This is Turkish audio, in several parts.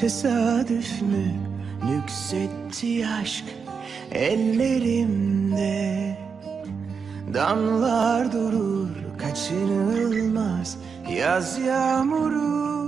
Tesadüf mü nüksetti aşk ellerimde. Damlar durur kaçınılmaz yaz yağmuru.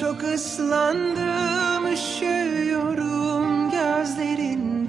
Çok ıslandım üşüyorum gözlerinden.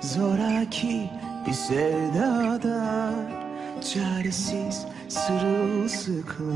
Zoraki bir sevdada Çaresiz sırılsıklam.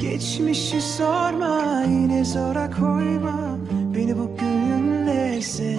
Geçmişi sorma yine zora koyma. Beni bugünle sev.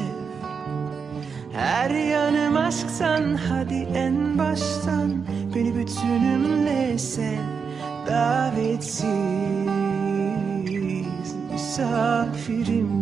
Her yanım aşktan hadi en baştan. Beni bütünümle sev. Davetsiz misafirim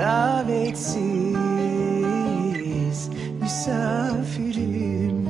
Davetsiz misafirim.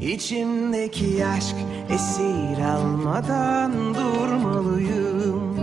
İçimdeki aşk esir almadan durmalıyım.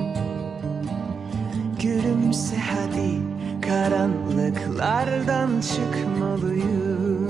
Gülümse hadi karanlıklardan çıkmalıyım.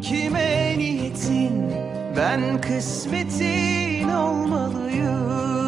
Kime niyetin? Ben kısmetin olmalıyım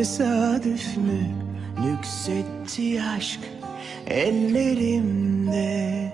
Tesadüf mü nüksetti aşk ellerimde.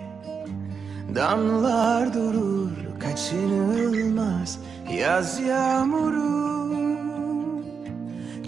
Damlar durur kaçınılmaz yaz yağmuru.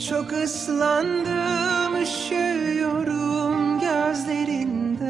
Çok ıslandım üşüyorum gözlerinden.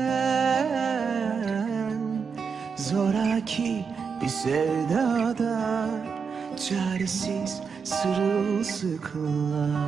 Zoraki bir sevdada Çaresiz sırılsıklam.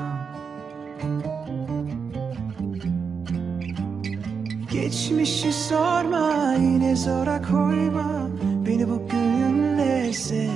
Geçmişi sorma yine zora koyma. Beni bugünle sev.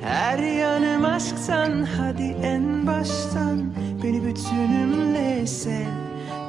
Her yanım aşktan hadi en baştan. Beni bütünümle sev.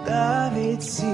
Davetsiz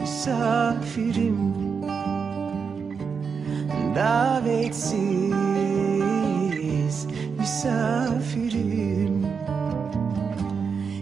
misafirim. Davetsiz misafirim.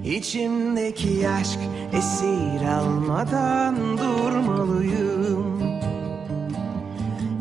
İçimdeki aşk esir almadan durmalıyım.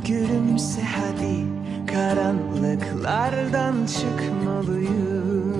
Gülümse hadi karanlıklardan çıkmalıyım.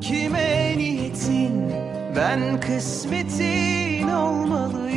Kime niyetin? Ben kısmetin olmalıyım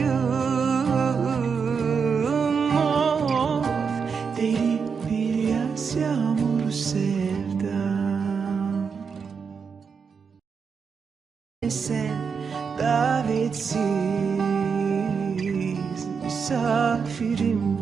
Sev davetsiz misafirim.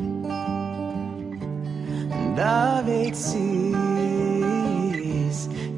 Davetsiz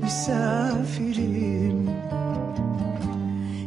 misafirim.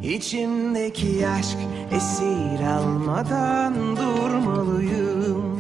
İçimdeki aşk esir almadan durmalıyım.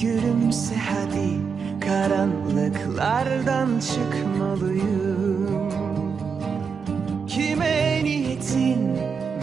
Gülümse hadi karanlıklardan çıkmalıyım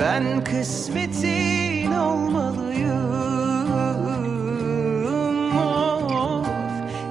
ben kısmetin olmalıyım. Of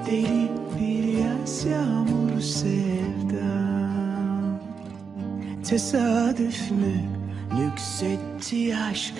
deli bir yaz yağmur sevdam. Tesadüf mü nüksetti aşk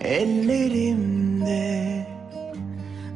ellerimde.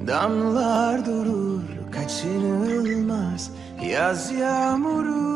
Damlar durur kaçınılmaz yaz yağmuru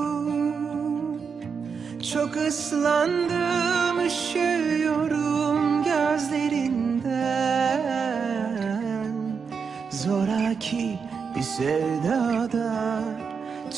Çok ıslandım üşüyorum gözlerinden. Zoraki bir sevdada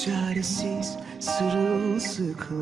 Çaresiz sırılsıklam.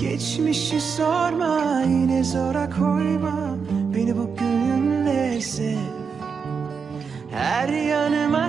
Geçmişi sorma yine zora koyma. Beni bugünle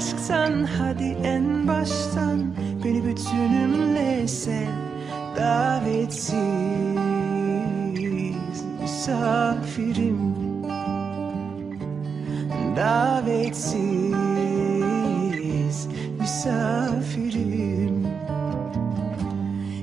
aşktan hadi en baştan Beni bütünümle sev. Davetsiz misafirim. Davetsiz misafirim.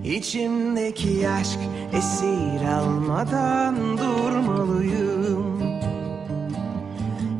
İçimdeki aşk esir almadan durmalıyım.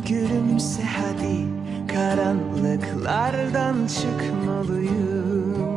Gülümse hadi karanlıklardan çıkmalıyım.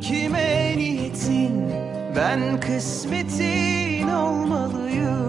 Kime niyetin? Ben kısmetin olmalıyım.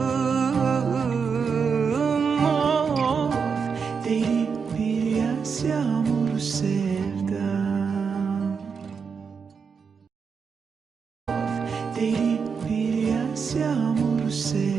Of deli bir yaz yağmur sevdam. Deli bir yaz yağmur sevdam.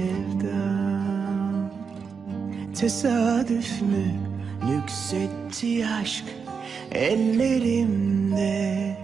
Tesadüf mü nüksetti aşk ellerimde.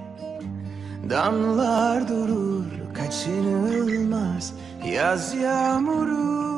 Damlar durur kaçınılmaz yaz yağmuru.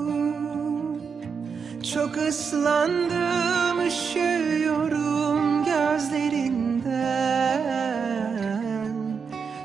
Çok ıslandım üşüyorum gözlerinden.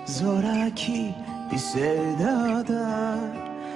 Zoraki bir sevdada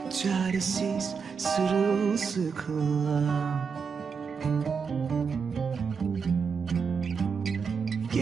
Çaresiz sırılsıklam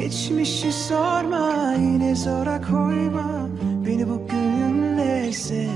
Geçmişi sorma yine zora koyma. Beni bugünle sev.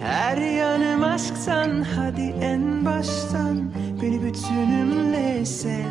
Her yanım aşktan hadi en baştan. Beni bütünümle sev.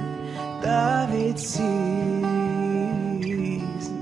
Davetsiz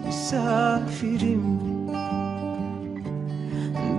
misafirim.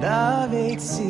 Davetsiz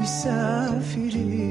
misafirim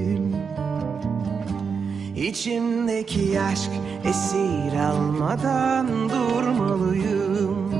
İçimdeki aşk esir almadan durmalıyım.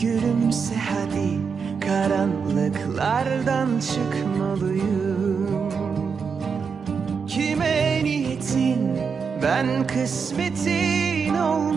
Gülümse hadi karanlıklardan çıkmalıyım. Kime niyetin? Ben kısmetin olmalıyım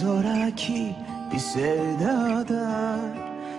Zoraki bir sevdada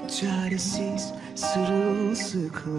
Çaresiz sırılsıklam.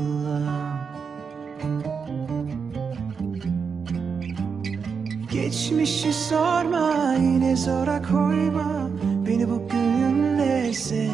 Geçmişi sorma yine zora koyma. Beni bugünle sev.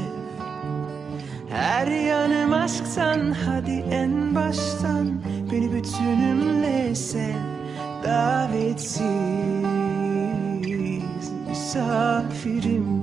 Her yanım aşktan hadi en baştan. Beni bütünümle sev. Davetsiz misafirim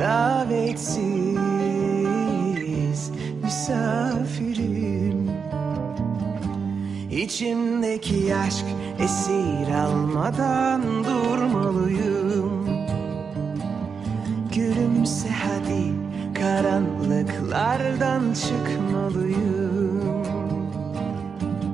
Davetsiz misafirim. İçimdeki aşk esir almadan durmalıyım. Gülümse hadi karanlıklardan çıkmalıyım.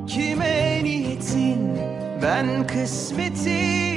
Kime niyetin? Ben kısmetin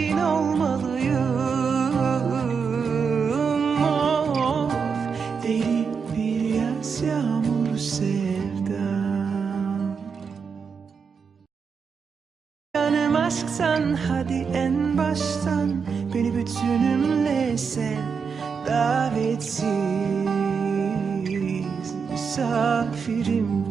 misafirim.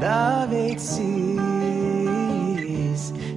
Davetsiz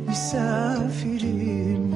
misafirim.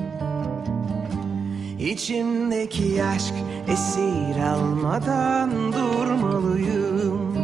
İçimdeki aşk esir almadan durmalıyım.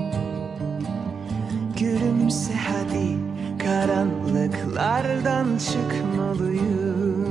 Gülümse hadi karanlıklardan çıkmalıyım.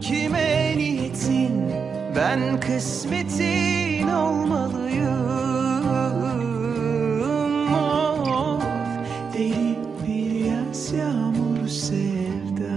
Kime niyetin? Ben kısmetin olmalıyım. Deli bir yaz yağmur sevdam.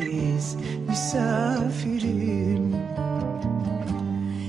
Biz misafirim.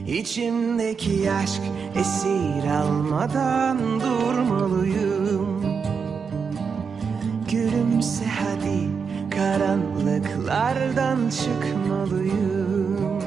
İçimdeki aşk esir almadan durmalıyım. Gülümse hadi karanlıklardan çıkmalıyım.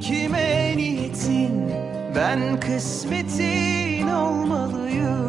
Kime niyetin? Ben kısmetin olmalıyım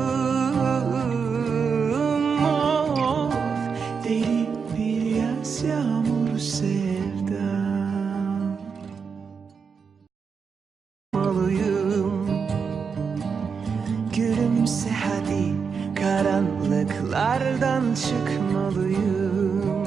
yollardan çıkmalıyım?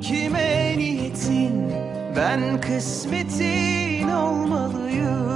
Kime niyetin? Ben kısmetin olmalıyım.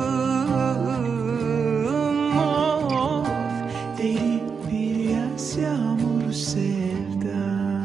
Of deli bir yaz yağmur sevdam.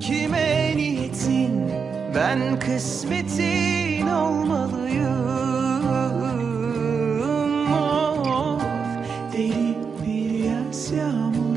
Kime niyetin? Ben kısmetin olmalıyım.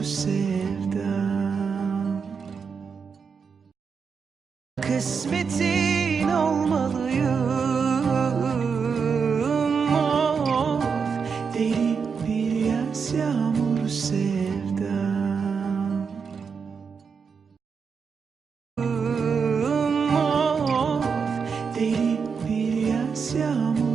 tu sevdan Kısmetim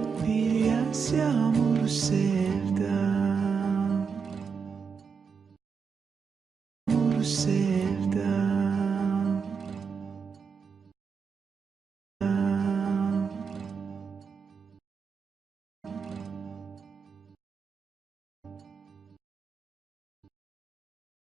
Deli bir yaz yağmuru sevdam